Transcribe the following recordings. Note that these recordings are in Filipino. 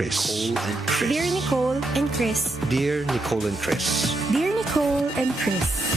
Chris. Dear Nicole and Chris. Dear Nicole and Chris. Dear Nicole and Chris.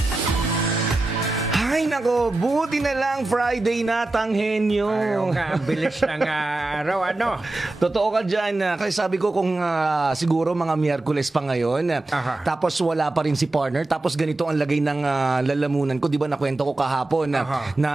Ay nako, buti na lang Friday na tanghenyo. Ayaw nga, ang bilis ng ah, araw, ano? Totoo ka dyan. ah, Kasi sabi ko kung ah, siguro mga Miyerkules pa ngayon. ah, Aha. Tapos wala pa rin si partner. Tapos ganito ang lagay ng ah, lalamunan ko. Di ba nakwento ko kahapon na, na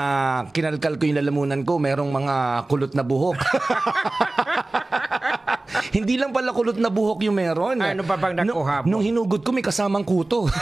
kinalkal ko yung lalamunan ko. Merong mga kulot na buhok. Hindi lang pala kulot na buhok yung meron. Ano pa bang nakuha mo? Nung, hinugot ko, may kasamang kuto.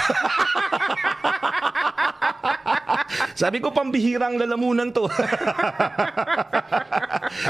Sabi ko, pambihirang lalamunan to.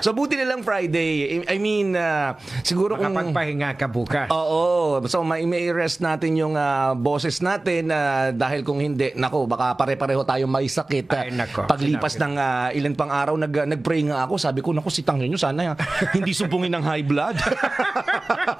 so, buti na lang Friday. I I mean, ah, siguro kung... Makapagpahinga ka bukas. Oo. So, may, may rest natin yung ah, boses natin ah, dahil kung hindi, nako, baka pare-pareho tayong may sakit. Ay, nako, Paglipas sinabi ng ah, ilan pang araw, nag, nag-pray nga ako. Sabi ko, nako, si Tangin nyo, sana hindi sumpungin ng high blood.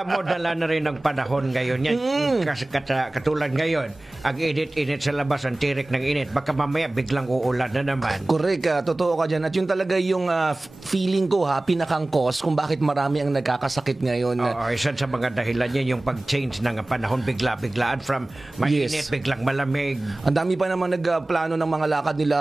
Alam mo, dala na rin ang panahon ngayon yan. Mm. Kas, kata- katulad ngayon, ang init-init sa labas, ang tirik ng init. Baka mamaya biglang uulan na naman. Correct, ah, totoo ka dyan. At yun talaga yung f- feeling ko ha, pinakang cause kung bakit marami ang nagkakasakit ngayon. Oo, isa sa mga dahilan niya yung pag-change ng panahon bigla-biglaan from mainit, Yes. biglang malamig. Ang dami pa naman nagplano ng mga lakad nila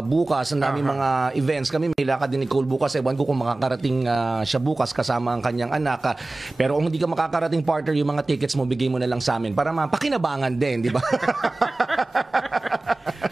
bukas. Ang dami Aha. mga events. Kami may lakad din ni Cole bukas. Ewan ko kung makakarating ah, siya bukas kasama ang kanyang anak. Pero kung hindi ka makakarating partner, yung mga tickets mo, bigay mo na lang sa amin para mapakinabangan din, di ba?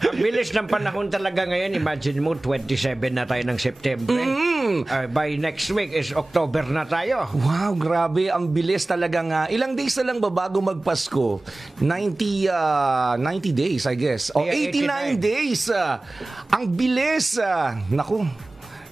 Ang bilis ng panahon talaga ngayon. Imagine mo, 27 na tayo ng September. Mm. Uh, by next week is October na tayo. wow, grabe. Ang bilis talaga nga. Ilang days na lang ba bago magpasko? 90, ah, 90 days, I guess. O, Yeah, 89 days. ah. ang bilis. ah. naku.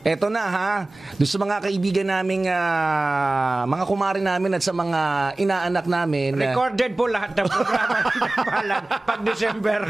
Eto na ha, doon sa mga kaibigan naming, ah, mga kumari namin at sa mga inaanak namin. ah, Recorded po lahat ng programa ng Dapalan pag December.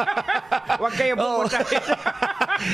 Huwag kayo pumunta.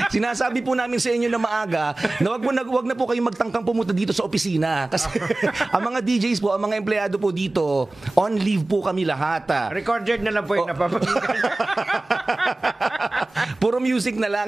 Sinasabi po namin sa inyo na maaga na wag, mo na, wag na po kayong magtangkang pumunta dito sa opisina. Kasi ang mga DJs po, ang mga empleyado po dito, on leave po kami lahat. ah. Recorded na lang po yung Oh. napapakinggan. Puro music na lang.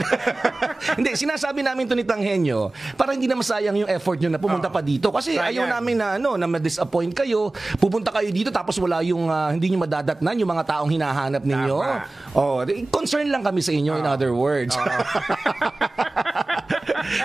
hindi, sinasabi namin to ni Tanghenyo para hindi na masayang yung effort nyo na pumunta pa dito. Kasi Sayang. ayaw namin na, ano, na ma-disappoint kayo. Pupunta kayo dito tapos wala yung, ah, hindi nyo madadatnan yung mga taong hinahanap ninyo. Tama. Oh, concern lang kami sa inyo, in other words.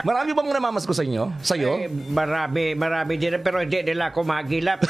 Marami bang namamas ko sa inyo? Sa'yo? Eh, marami, marami din. Pero hindi nila ako magilap.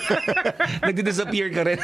Nagdi-disappear ka rin.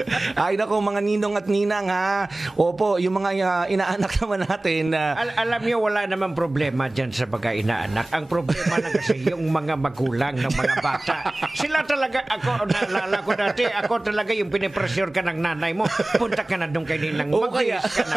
Ay nako mga ninong at ninang ha. Opo, yung mga uh, inaanak naman natin na Al- alam niyo, wala namang problema dyan sa mga inaanak. Ang problema lang kasi yung mga magulang ng mga bata. Sila talaga, ako, naalala ko dati, ako talaga yung pinipressure ka ng nanay mo. Punta ka na doon kay ninang. Magbihis kaya. ka na.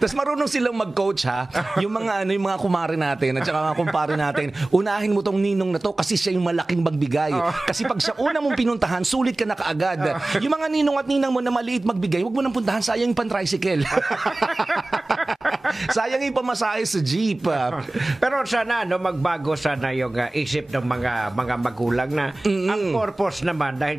Tapos marunong silang mag-coach ha. Yung mga ano yung mga kumare natin at saka mga kumpare natin, unahin mo tong ninong na to kasi siya yung malaking magbigay. Kasi pag siya una mong pinuntahan, sulit ka na kaagad. Yung mga ninong at ninang mo na maliit magbigay, wag mo nang puntahan, sayang yung pan-tricycle. sayang yung pamasahe sa jeep. ah. Pero sana no magbago sana yung ah, isip ng mga mga magulang na ang purpose naman dahil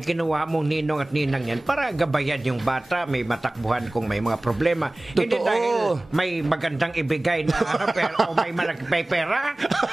kinuha mong ninong at ninang yan para gabayan yung bata, may matakbuhan kung may mga problema. Hindi Totoo. dahil may magandang ibigay na ano, pero o may malag may pera.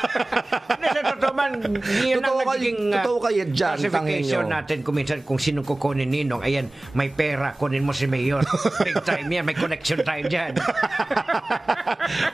Hindi sa totoo man, yun ang Totoo kayo- nagiging ah, totoo kayo dyan, classification natin kung minsan kung sino kukunin ninong. Ayan, may pera, kunin mo si Mayor. Big time yan, may connection tayo dyan.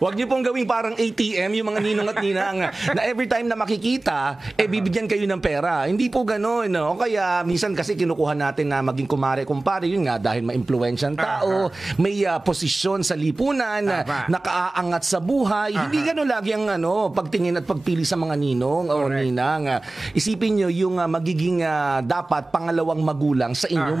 Huwag niyo pong gawing parang ATM yung mga ninong at ninang na every time na makikita, eh bibigyan kayo ng pera. Hindi po gano'n. No? O kaya minsan kasi kinukuha natin na maging kumare-kumpare. Yun nga dahil ma-influensyan tao, may ah, posisyon sa lipunan, Tama. nakaaangat sa buhay. Hindi gano'n lagi ang ano, pagtingin at pagpili sa mga ninong o ninang. Isipin niyo yung ah, magiging ah, dapat pangalawang magulang sa inyong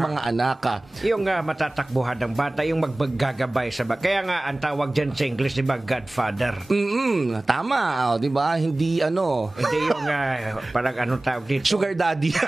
Aha. mga anak. yung uh, matatakbuhan ng bata, yung magbagagabay sa bata. Kaya nga, ang tawag dyan sa English, di ba, Godfather. Mm, tama, oh, 'di ba? Hindi ano, Hindi yung uh, parang anong tawag dito. sugar daddy.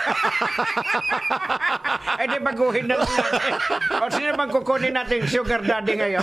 Eh di baguhin na lang natin. O sino bang kukunin natin sugar daddy ngayon?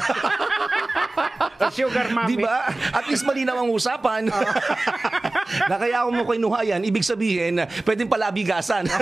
o sugar mommy? Di ba? At least malinaw ang usapan. na kaya ako mo kinuha yan, ibig sabihin, pwedeng palabigasan.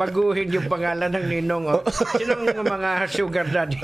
Baguhin yung pangalan ng ninong. O. Sinong mga sugar daddy?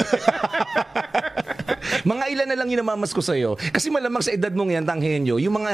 Mga ilan na lang yung namamas ko sa'yo. Kasi malamang sa edad mong yan, tanghenyo, yung mga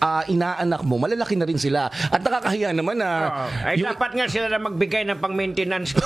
ah, inaanak mo, malalaki na rin sila. At nakakahiya naman na... Oo. Ay, yung- dapat nga sila na magbigay ng pang-maintenance.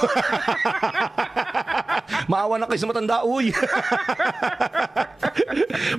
Maawa na kayo sa matanda, uy.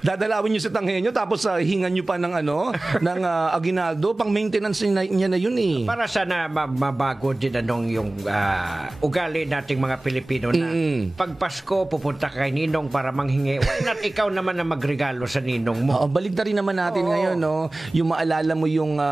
Dadalawin niyo si Tanghenyo tapos sa hingan niyo pa ng ano, ng ah, Aguinaldo, pang maintenance niya, na- niya na yun eh. Para sana ma- mabago din anong yung ah, ugali nating mga Pilipino na Mm. pag Pasko pupunta kay Ninong para manghingi. Why not ikaw naman na magregalo sa Ninong mo? Oo, balik na rin naman natin Oo. ngayon, no? Yung maalala mo yung... ah,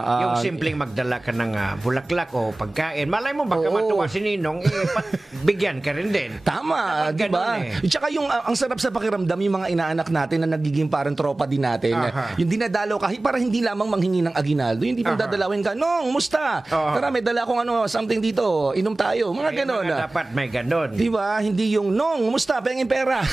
ah, yung simpleng magdala ka ng ah, bulaklak o pagkain. Malay mo baka Oo. matuwa si Ninong, eh, pat, bigyan ka rin din. Tama, Dapat di ba? ganun eh. Tsaka yung ah, ang sarap sa pakiramdam yung mga inaanak natin na nagiging parang tropa din natin. Aha. Yung dinadalaw kahit para hindi lamang manghingi ng aginaldo, yung di mo Aha. dadalawin ka, "Nong, musta? Oo. Tara, may dala akong ano, something dito. Inom tayo." Mga Ay, ganon. mga ah. dapat may ganon. Di ba? Hindi yung, "Nong, musta? Pengin pera."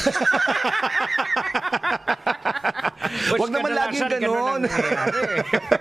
Wag naman laging ganon. ang nangyayari.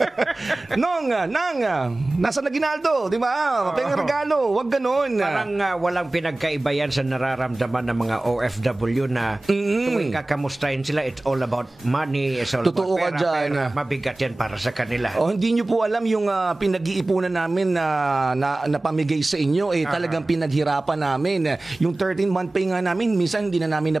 Nong, ah, nang, ah, nasa naginaldo, di ba? Pengin regalo. Wag ganon. Parang ah, walang pinagkaiba yan sa nararamdaman ng mga OFW na tuwing kakamustahin sila, it's all about money, it's all Totoo ka about pera, dyan, pera. Mabigat yan para sa kanila. Oh, hindi nyo po alam yung ah, pinag-iipunan namin na, na napamigay sa inyo eh talagang pinaghirapan namin. Yung 13 month pay nga namin minsan hindi na namin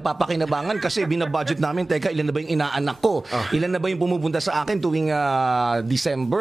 napapakinabangan kasi binabudget namin teka ilan na ba yung inaanak ko? Ilan na ba yung pumupunta sa akin tuwing ah, December?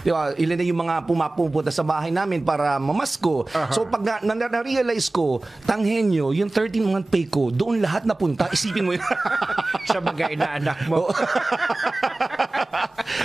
Di ba? Ilan na yung mga pumapupunta sa bahay namin para mamasko? So pag na, na, na-realize ko, tanghenyo, yung 13 month pay ko, doon lahat napunta. Isipin mo yun. sa mga inaanak mo.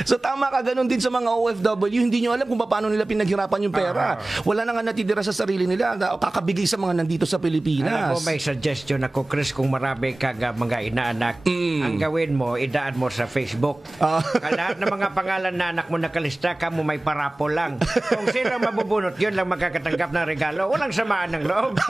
so tama ka ganun din sa mga OFW, hindi nyo alam kung paano nila pinaghirapan yung pera. Wala na nga natitira sa sarili nila, kakabigay sa mga nandito sa Alam Pilipinas. mo, may suggestion ako, Chris, kung marami ka ga- mga inaanak, ang gawin mo, idaan mo sa Facebook. Mm. Ah. Ka lahat ng mga pangalan na anak mo nakalista ka mo, may parapo lang. Kung sino mabubunot, yun lang makakatanggap ng regalo. Walang samaan ng loob.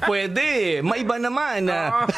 Pwede, maiba naman. ah.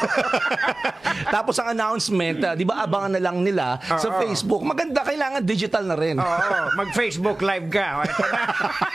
Tapos ang announcement, ah, di ba abangan na lang nila sa Oo. Facebook. Maganda, kailangan digital na rin. Oo, mag-Facebook live ka. Ito na.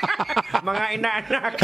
mga inaanak.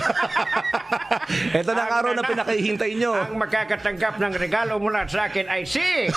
Ito na ang araw na nana- pinakahihintay nyo. Ang makakatanggap ng regalo mula sa akin ay si...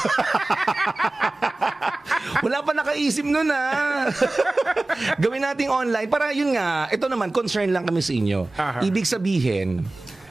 Wala pa nakaisip nun ah. Gawin nating online para yun nga, ito naman concern lang kami sa inyo. Aha. Ibig sabihin,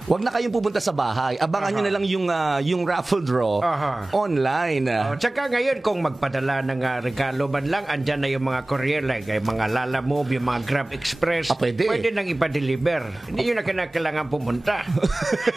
Huwag na kayong pupunta sa bahay. Abangan nyo na lang yung ah, yung raffle draw Aha. online. Oh, tsaka ngayon kung magpadala ng ah, regalo man lang, andyan na yung mga courier like yung mga Lala Move, yung mga Grab Express. Ah, pwede. Pwede nang ipa-deliver. Hindi yun na kinakailangan pumunta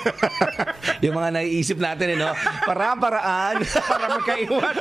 yung mga naiisip natin, eh, no? Para-paraan. para makaiwas.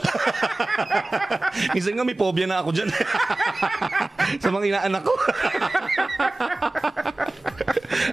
Minsan nga may phobia na ako dyan. sa mga inaanak ko.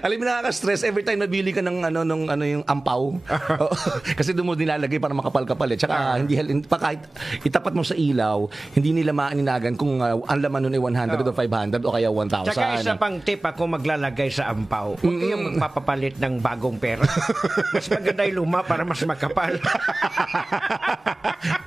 Alam mo nakaka-stress every time nabili ka ng ano nung ano yung ampaw. Kasi doon mo nilalagay para makapal-kapal eh. Tsaka hindi hindi pa kahit itapat mo sa ilaw, hindi nila maaninagan kung uh, ang laman nun ay 100 o 500 o kaya 1,000. Tsaka isa pang tip ako maglalagay sa ampaw. Huwag kayong magpapapalit ng bagong pera. Mas maganda yung luma para mas makapal.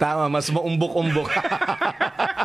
Tama, mas maumbok-umbok.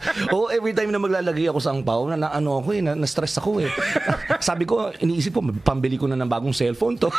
Oo, every time na maglalagay ako sa angpaw, na, na ano ako eh, na, na-stress ako eh. Sabi ko, iniisip ko, pambili ko na ng bagong cellphone to.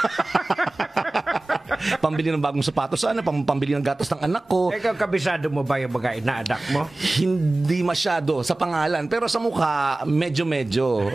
pambili ng bagong sapatos, sana, pam, pambili ng gatos ng anak ko. Ikaw, kabisado mo ba yung mga inaanak mo? Hindi masyado sa pangalan, pero sa mukha, medyo-medyo.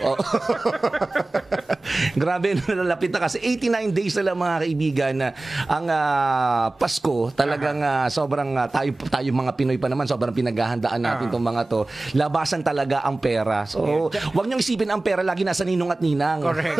Grabe, nalalapit na kasi 89 days na lang mga kaibigan na ang ah, Pasko, talagang ah, sobrang ah, tayo, tayo mga Pinoy pa naman, sobrang pinaghahandaan natin itong mga to. Labasan talaga ang pera. So, wag niyong isipin ang pera lagi nasa ninong at ninang. Correct.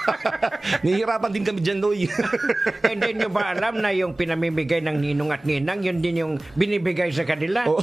Nihirapan din kami dyan, Noy. And then nyo ba alam na yung pinamimigay ng ninong at ninang, yun din yung binibigay sa kanila? Oh.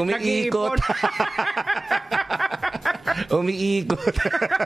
Umiikot. Umiikot.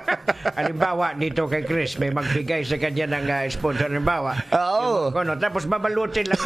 Halimbawa, dito kay Chris, may magbigay sa kanya ng uh, sponsor. Halimbawa, Oo. yung, ano, tapos babalutin lang.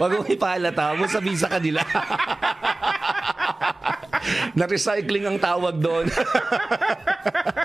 Wag mo ipalata, mo sabihin sa kanila. na recycling ang tawag doon.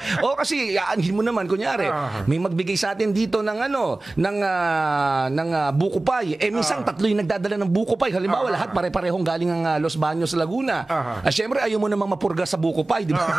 o kasi aanhin mo naman kunyari, Ah. may magbigay sa atin dito ng ano, ng ah, ng ah, buko pie. Eh minsan tatlo yung nagdadala ng buko pie. Halimbawa lahat pare-parehong galing ng ah, Los Baños, Laguna. Ah. Ah, syempre ayaw mo namang mapurga sa buko pie, di ba?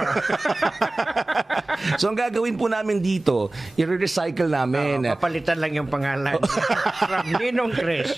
so ang gagawin po namin dito, i-recycle namin. Oo, papalitan lang yung pangalan. From Ninong Chris.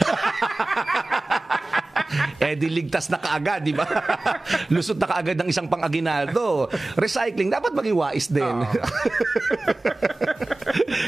Eh di ligtas na kaagad, di ba? Lusot na kaagad ng isang pang-aginaldo. Recycling, dapat maging wais din.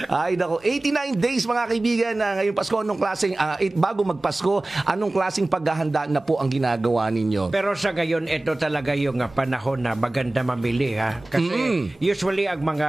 Ay, nako. 89 days mga kaibigan na ngayong Pasko. Anong klaseng, ah, it, bago magpasko, anong klaseng paghahanda na po ang ginagawa ninyo? Pero sa ngayon, ito talaga yung uh, panahon na maganda mamili ha. Kasi usually ang mga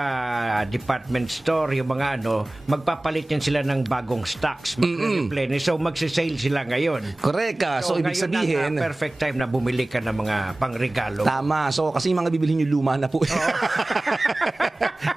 department store, yung mga ano, magpapalit yan sila ng bagong stocks, magre-replenish. So magsisale sila ngayon. Correct ka. So, ibig ngayon sabihin, uh, perfect time na bumili ka ng mga pangregalo. tama. So, kasi yung mga bibilhin nyo luma na po.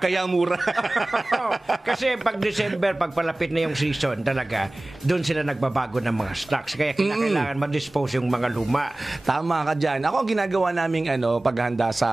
Kaya mura. Oo. Kasi pag December, pag palapit na yung season talaga, doon sila nagbabago ng mga stocks. Kaya kinakailangan ma-dispose yung mga luma. Tama ka dyan. Ako ang ginagawa naming ano, paghanda sa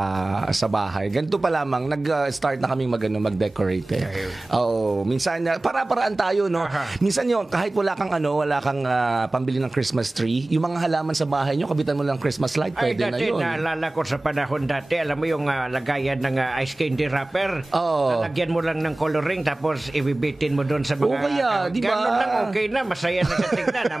sa bahay. Ganito pa lamang, nag-start na kaming mag, ano, mag-decorate. Eh. Ayun. Oo. Minsan, uh, para-paraan tayo, no? Aha. Minsan yung, kahit wala kang ano, wala kang ah, pambili ng Christmas tree, yung mga halaman sa bahay nyo, kabitan mo lang Christmas light, Ay, pwede na dati, yun. naalala ko sa panahon dati, alam mo yung ah, lagayan ng ah, ice candy wrapper? Oo. Lalagyan mo lang ng coloring tapos ibibitin mo doon sa mga... Oo, kaya, di ba? Ganun lang, okay na. Masaya na sa tignan. ah.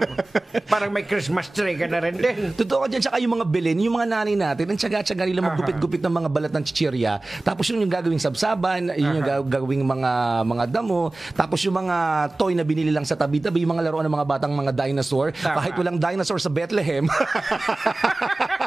Parang may Christmas tree ka na rin din. Totoo ka dyan, tsaka yung mga bilin, yung mga nanay natin, ang tsaga-tsaga nila maggupit-gupit ng mga balat ng chichirya. Tapos yun yung gagawing sabsaban, yun yung gaw- gagawing mga mga damo. Tapos yung mga toy na binili lang sa tabi-tabi, yung mga laruan ng mga batang mga dinosaur. Tama. Kahit walang dinosaur sa Bethlehem.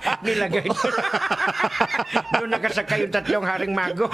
Nilagay niya. doon nakasakay yung tatlong haring mago.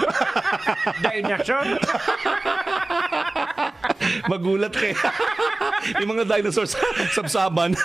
Dinosaur. Magulat ka. eh. yung mga dinosaurs sabsaban.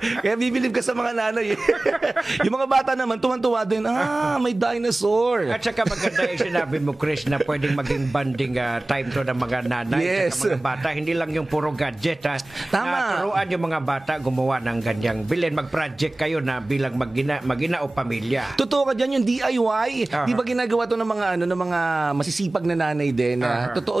Kaya bibilib ka sa mga nanay. yung mga bata naman, tuwan-tuwa din, ah, may dinosaur. At saka maganda yung sinabi mo, Chris, na pwedeng maging banding ah, time to ng mga nanay Yes. at mga bata. Hindi lang yung puro gadget. Ha. Tama. Na turuan yung mga bata gumawa ng ganyang bilin. Mag-project kayo na bilang magina, magina o pamilya. Totoo ka dyan yung DIY. Aha. Di ba ginagawa to ng mga ano ng mga masisipag na nanay din. na Aha. Totoo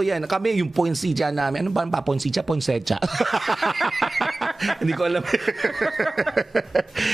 yan. Kami yung poinsettia namin. Ano ba ba poinsettia? Poinsettia. Hindi ko alam.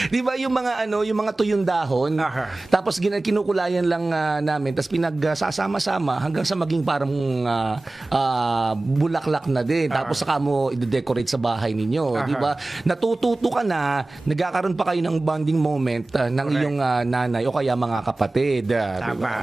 Di ba yung mga ano, yung mga tuyong dahon. Aha. Tapos gina kinukulayan lang ah, namin. Tapos pinagsasama-sama hanggang sa maging parang ah, ah, bulaklak na din. Tapos saka mo i-decorate sa bahay ninyo, di ba? Natututo ka na, nagkakaroon pa kayo ng bonding moment ah, ng Correct. iyong ah, nanay o kaya mga kapatid. di Tama. ba?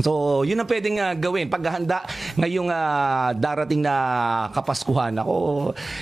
So, yun ang pwedeng ah, gawin. Paghahanda ngayong ah, darating na Kapaskuhan. Ako,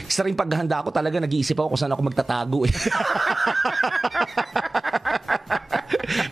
isa rin paghahanda ako talaga nag-iisip ako kung saan ako magtatago. Eh.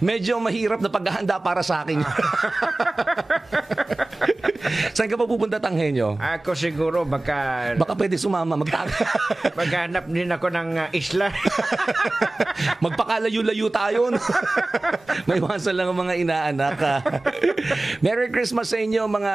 Medyo mahirap na paghahanda para sa akin. saan ka pa pupunta, Tanghenyo? Ako siguro baka Baka pwede sumama, magtago. maghanap din ako ng ah, isla. Magpakalayo-layo tayo. No? May iwasan lang ang mga inaanak. ah. Merry Christmas sa inyo mga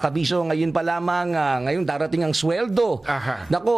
kabisyo. Ngayon pa lamang, ah, ngayon darating ang sweldo. Aha. Nako,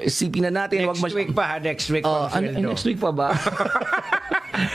isipin na natin. next wag mas- week pa, ha? next week Oh, pa. ano- sweldo. next week pa ba?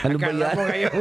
ano ba yan? mo ngayon.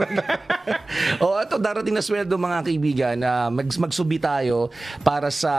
oh, ito darating na sweldo mga kaibigan na mag magsubi tayo para sa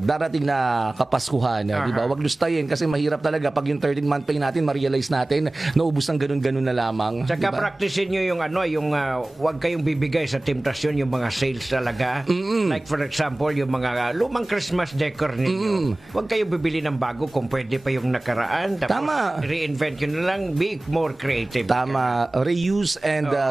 darating na Kapaskuhan, di ba? Wag lustayin kasi mahirap talaga pag yung 13 month pay natin ma-realize natin naubos ng ganun-ganun na lamang. Tsaka di ba? practicein nyo yung ano, yung ah, huwag kayong bibigay sa temptasyon yung mga sales talaga. Like for example, yung mga ah, lumang Christmas decor ninyo. Huwag kayong bibili ng bago kung pwede pa yung nakaraan. Tapos Tama. reinvent na lang. Be more creative. Tama, reuse and uh,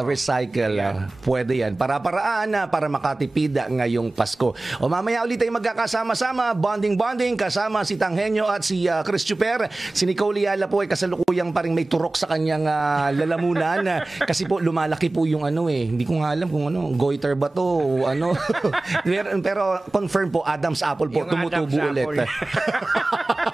recycle. Ayan. uh, pwede yan. Para-paraan na para makatipid uh, ngayong Pasko. O mamaya ulit tayo magkakasama-sama, bonding-bonding, kasama si Tanghenyo at si uh, Chris Chuper. Si Nicole Yala po ay kasalukuyang paring may turok sa kanyang uh, lalamunan. kasi po lumalaki po yung ano eh. Hindi ko nga alam kung ano, goiter ba to o ano. pero, pero confirm po, Adam's apple po, Yung tumutubo Adam's ulit.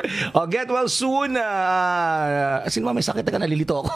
oh, get well soon. Uh, sino ba may sakit ka nalilito ako?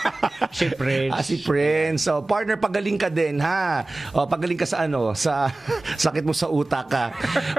si Prince. Ah, si Prince. So, partner, pagaling ka din, ha? O, pagaling ka sa ano, sa sakit mo sa utak, ka.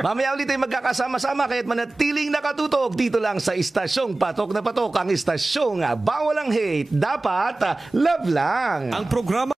Mamaya ulit tayo magkakasama-sama kaya't manatiling nakatutok dito lang sa istasyong Patok na Patok, ang istasyong bawal ang hate, dapat ah, love lang. Ang programa